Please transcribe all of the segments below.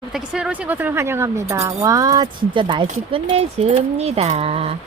부탁이 새로 오신 것을 환영합니다. 와, 진짜 날씨 끝내줍니다.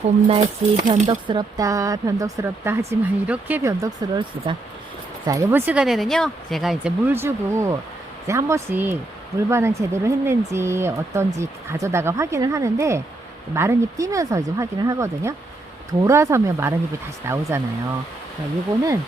봄 날씨 변덕스럽다, 변덕스럽다 하지만 이렇게 변덕스러울 수가. 자, 이번 시간에는요, 제가 이제 물 주고 이제 한 번씩 물 반응 제대로 했는지 어떤지 가져다가 확인을 하는데 마른 잎 띄면서 이제 확인을 하거든요. 돌아서면 마른 잎이 다시 나오잖아요. 자, 이거는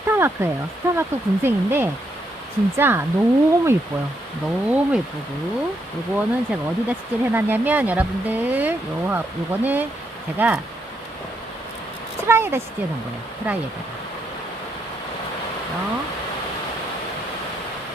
스타마크예요. 스타마크 군생인데 진짜 너무 예뻐요. 너무 예쁘고 요거는 제가 어디다 식재를 해놨냐면 여러분들 요 요거는 제가 트라이에다 식재해 놓은 거예요. 트라이에다가. 어.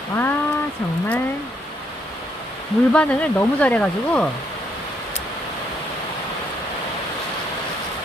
와 정말 물 반응을 너무 잘해가지고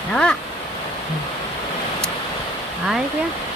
나와. 아이고야.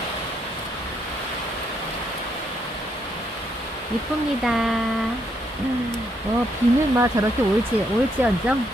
이쁩니다. 어, 비는 막 저렇게 올지, 올지언정.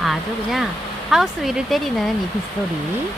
아주 그냥 하우스 위를 때리는 이 빗소리.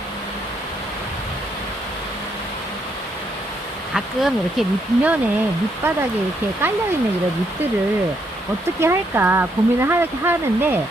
가끔 이렇게 밑면에, 밑바닥에 이렇게 깔려있는 이런 잎들을 어떻게 할까 고민을 하, 하는데,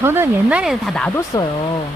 저는 옛날에는 다 놔뒀어요.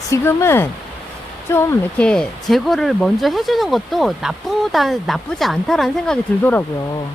지금은 좀 이렇게 제거를 먼저 해주는 것도 나쁘다, 나쁘지 않다라는 생각이 들더라고요.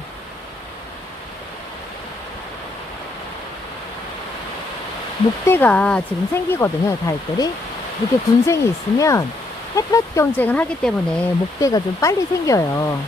목대가 지금 생기거든요, 다이들이. 이렇게 군생이 있으면 햇볕 경쟁을 하기 때문에 목대가 좀 빨리 생겨요.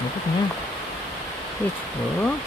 이거 그냥 해주고.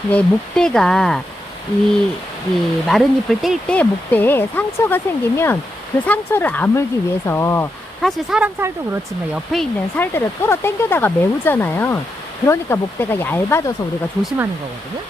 근데 목대가 이, 이 마른 잎을 뗄 때 목대에 상처가 생기면 그 상처를 아물기 위해서 사실 사람 살도 그렇지만 옆에 있는 살들을 끌어 당겨다가 메우잖아요. 그러니까 목대가 얇아져서 우리가 조심하는 거거든요.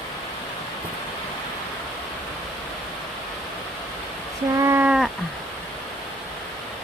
자,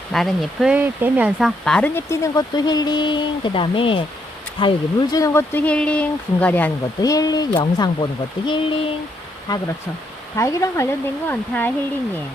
마른 잎을 떼면서 마른 잎 띄는 것도 힐링, 그 다음에 다육이 물 주는 것도 힐링, 분갈이 하는 것도 힐링, 영상 보는 것도 힐링, 다 그렇죠. 다육이랑 관련된 건 다 힐링이에요.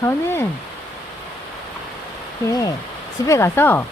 저는 이렇게 집에 가서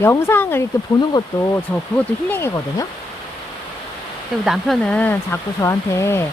영상을 이렇게 보는 것도 저 그것도 힐링이거든요. 그리고 남편은 자꾸 저한테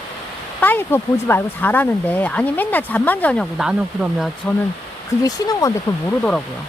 빨리 그거 보지 말고 자라는데 아니 맨날 잠만 자냐고 나는 그러면 저는 그게 쉬는 건데 그걸 모르더라고요.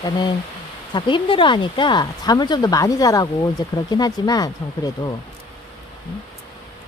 그러니까는 자꾸 힘들어하니까 잠을 좀 더 많이 자라고 이제 그렇긴 하지만 전 그래도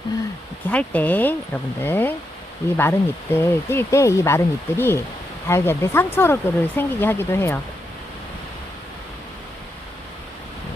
이렇게 할 때 여러분들 이 마른 잎들 뛸 때 이 마른 잎들이 다육이한테 상처를 생기게 하기도 해요.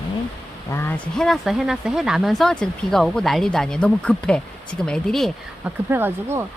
네. 야, 지금 해놨어, 해놨어, 해나면서 지금 비가 오고 난리도 아니에요. 너무 급해. 지금 애들이 막 급해가지고,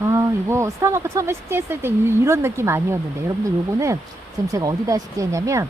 아, 이거 스타마크 처음에 식재했을 때 이, 런 느낌 아니었는데. 여러분들 요거는 지금 제가 어디다 식재했냐면,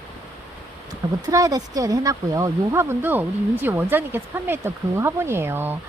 요거 트라이다 식재를 해놨고요. 요 화분도 우리 윤지 원장님께서 판매했던 그 화분이에요.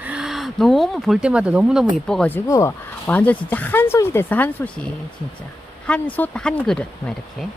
너무 볼 때마다 너무너무 예뻐가지고, 완전 진짜 한 솥이 됐어, 한 솥이. 진짜. 한 솥, 한 그릇. 막 이렇게.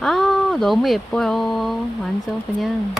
아, 너무 예뻐요. 완전 그냥.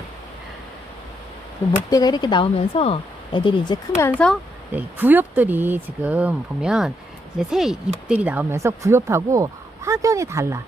그 목대가 이렇게 나오면서 애들이 이제 크면서 네, 구엽들이 지금 보면 이제 새 잎들이 나오면서 구엽하고 확연히 달라.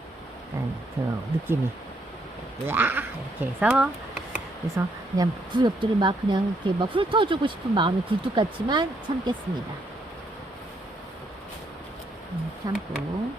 네, 그 느낌이. 이렇게 해서 그래서 그냥 구엽들을 막 그냥 이렇게 막 훑어주고 싶은 마음이 굴뚝 같지만 참겠습니다. 음, 참고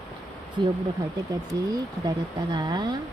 구엽으로 갈 때까지 기다렸다가 음,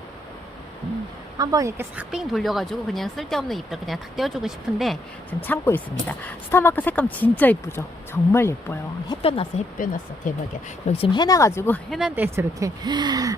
한번 이렇게 싹 빙 돌려가지고 그냥 쓸데없는 잎들 그냥 탁 떼어주고 싶은데 지금 참고 있습니다. 스타마크 색감 진짜 이쁘죠? 정말 예뻐요. 햇볕 났어, 햇볕 났어. 대박이야. 여기 지금 해놔가지고 해놨는데 저렇게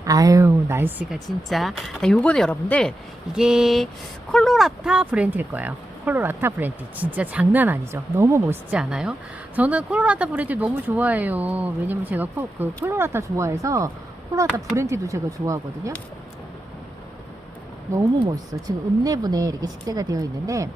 아유 날씨가 진짜 자, 요거는 여러분들 이게 콜로라타 브랜드일 거예요. 콜로라타 브랜드 진짜 장난 아니죠. 너무 멋있지 않아요? 저는 콜로라타 브랜드 너무 좋아해요. 왜냐면 제가 콜, 그 콜로라타 좋아해서 콜로라타 브랜드도 제가 좋아하거든요. 너무 멋있어. 지금 읍내분에 이렇게 식재가 되어 있는데,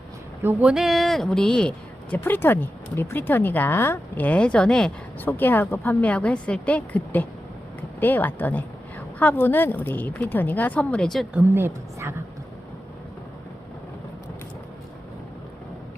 요거는 우리 이제 프리터니, 우리 프리터니가 예전에 소개하고 판매하고 했을 때 그때, 그때 왔던 애. 화분은 우리 프리터니가 선물해준 읍내분, 사각분.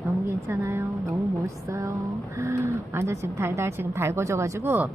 너무 괜찮아요. 너무 멋있어요. 완전 지금 달달 지금 달궈져 가지고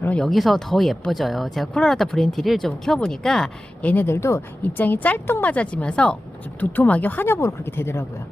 그럼 여기서 더 예뻐져요. 제가 콜로라도 브렌티를 좀 키워보니까 얘네들도 입장이 짤뚱맞아지면서 좀 도톰하게 환엽으로 그렇게 되더라고요.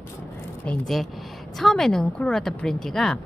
근데 이제 처음에는 콜로라도 브렌티가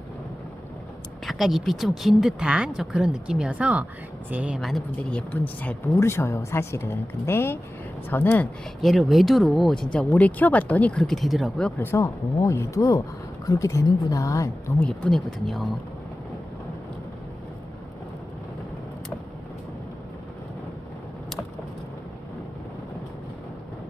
약간 잎이 좀 긴 듯한 좀 그런 느낌이어서 이제 많은 분들이 예쁜지 잘 모르셔요, 사실은. 근데 저는 얘를 외두로 진짜 오래 키워봤더니 그렇게 되더라고요. 그래서, 오, 얘도 그렇게 되는구나. 너무 예쁜 애거든요.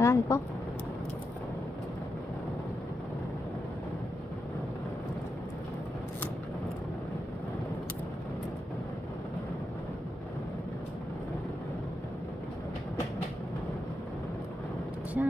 뭐야, 이거? 자.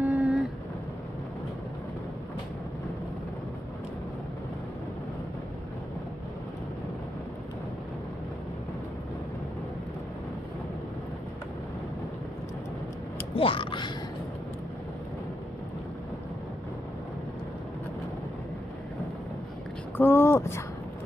야.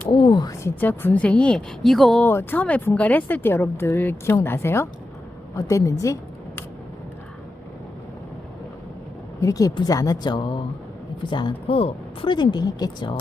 오 진짜 군생이 이거 처음에 분갈이 했을 때 여러분들 기억나세요? 어땠는지? 이렇게 예쁘지 않았죠. 예쁘지 않았고 푸르딩딩 했겠죠.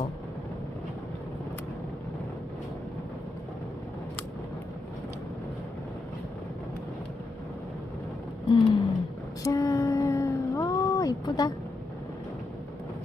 음, 자, 어, 이쁘다.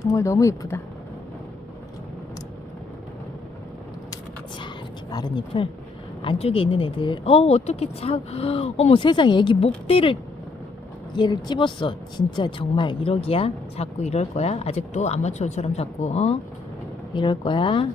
정말 너무 이쁘다. 자, 이렇게 마른 잎을 안쪽에 있는 애들, 어, 어떻게 자, 어머 세상에 애기 목대를 얘를 찝었어. 진짜 정말 이러기야? 자꾸 이럴 거야? 아직도 아마추어처럼 자꾸 어? 이럴 거야?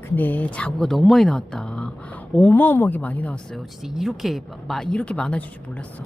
근데 자구가 너무 많이 나왔다. 어마어마하게 많이 나왔어요. 진짜 이렇게 마, 이렇게 많아질 줄 몰랐어.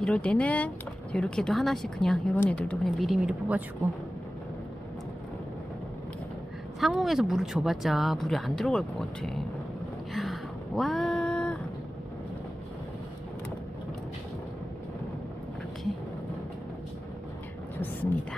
이럴 때는 이렇게도 하나씩 그냥 이런 애들도 그냥 미리미리 뽑아주고 상공에서 물을 줘봤자 물이 안 들어갈 것 같아. 와. 이렇게 좋습니다.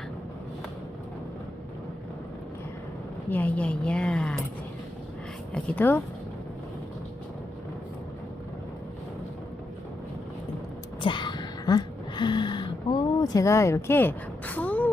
야야야 여기도 자, 오 제가 이렇게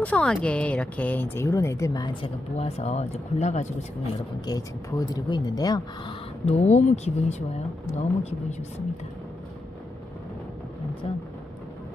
풍성하게 이렇게 이제 이런 애들만 제가 모아서 이제 골라가지고 지금 여러분께 지금 보여드리고 있는데요. 너무 기분이 좋아요. 너무 기분이 좋습니다. 완전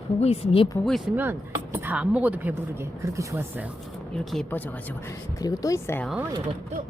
보고 있으면 얘 보고 있으면 다 안 먹어도 배부르게 그렇게 좋았어요. 이렇게 예뻐져가지고 그리고 또 있어요. 이것도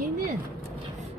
얘는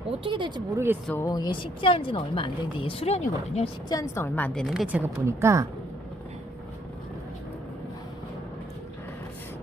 어떻게 될지 모르겠어. 얘 식재한 지는 얼마 안 됐는데 얘 수련이거든요. 식재한 지는 얼마 안 됐는데 제가 보니까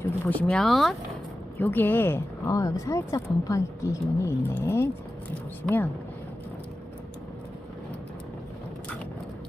여기 보시면 요게 어, 여기 살짝 곰팡이 기운이 있네. 여기 보시면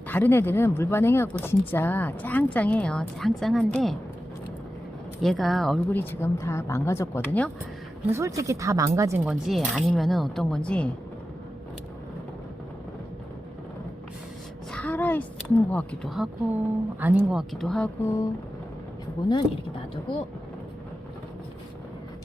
다른 애들은 물 반응해갖고 진짜 짱짱해요. 짱짱한데 얘가 얼굴이 지금 다 망가졌거든요. 근데 솔직히 다 망가진 건지 아니면은 어떤 건지 살아있는 것 같기도 하고 아닌 것 같기도 하고 요거는 이렇게 놔두고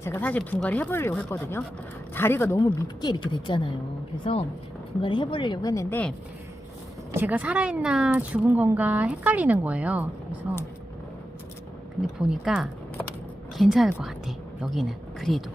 제가 사실 분갈이 해보려고 했거든요. 자리가 너무 밉게 이렇게 됐잖아요. 그래서 분갈이 해보려고 했는데 제가 살아있나 죽은 건가 헷갈리는 거예요. 그래서 근데 보니까 괜찮을 것 같아. 여기는 그래도.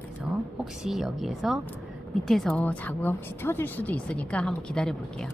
그래서 혹시 여기에서 밑에서 자구가 혹시 터질 수도 있으니까 한번 기다려 볼게요.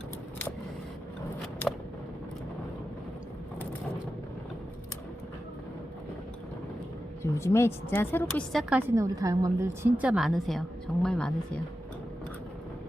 요즘에 진짜 새롭게 시작하시는 우리 다육맘들 진짜 많으세요. 정말 많으세요.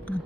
응.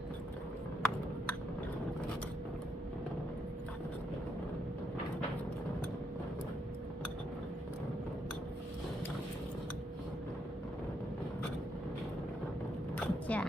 자.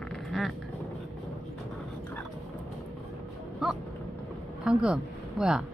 어? 방금 뭐야?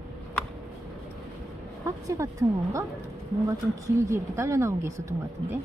깍지 같은 건가? 뭔가 좀 길게 이렇게 딸려 나온 게 있었던 것 같은데.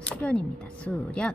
수련입니다. 수련.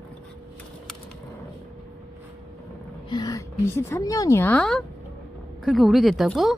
23년이야? 그렇게 오래됐다고?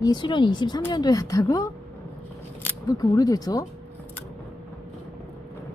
이 수련이 23년도였다고? 왜 이렇게 오래됐어?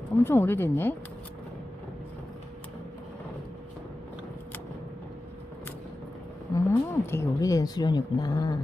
엄청 오래됐네. 음, 되게 오래된 수련이구나.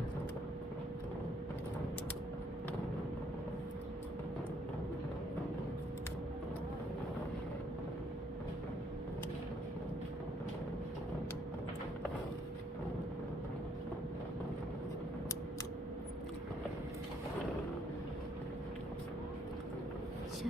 자.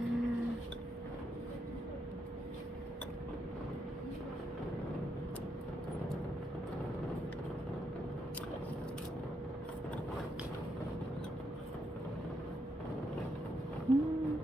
음.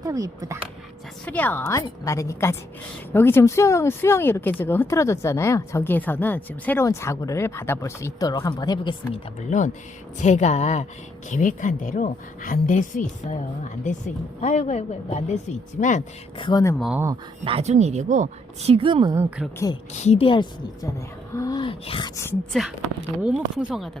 깨끗하고 이쁘다. 자, 수련 마르니까지. 여기 지금 수영, 수영이 이렇게 지금 흐트러졌잖아요. 저기에서는 지금 새로운 자구를 받아볼 수 있도록 한번 해보겠습니다. 물론 제가 계획한 대로 안 될 수 있어요. 안 될 수, 있, 아이고, 아이고, 아이고, 안 될 수 있지만 그거는 뭐 나중 일이고 지금은 그렇게 기대할 수 있잖아요. 야, 진짜 너무 풍성하다.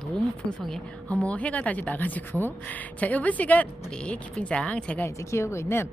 너무 풍성해. 어머, 해가 다시 나가지고. 자, 이번 시간 우리 키핑장 제가 이제 키우고 있는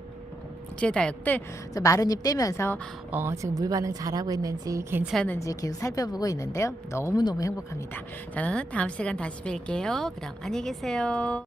제 다육들 저 마른 잎 떼면서 어, 지금 물 반응 잘하고 있는지 괜찮은지 계속 살펴보고 있는데요. 너무너무 행복합니다. 저는 다음 시간 다시 뵐게요. 그럼 안녕히 계세요.